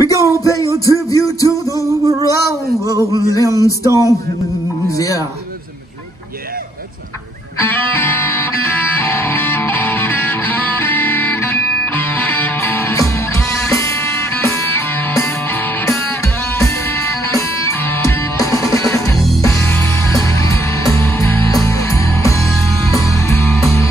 We gonna pay a tribute to the Rolling Stones, yeah.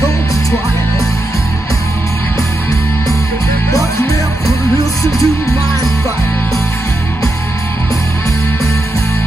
Told you twice But you never listen to my advice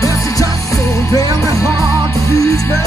It's just so damn hard to please me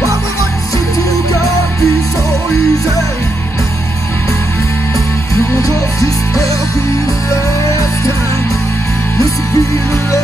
Why would I listen to God be so easy? You know this will be the last time This will be the last time.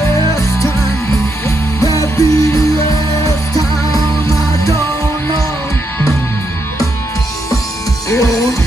我.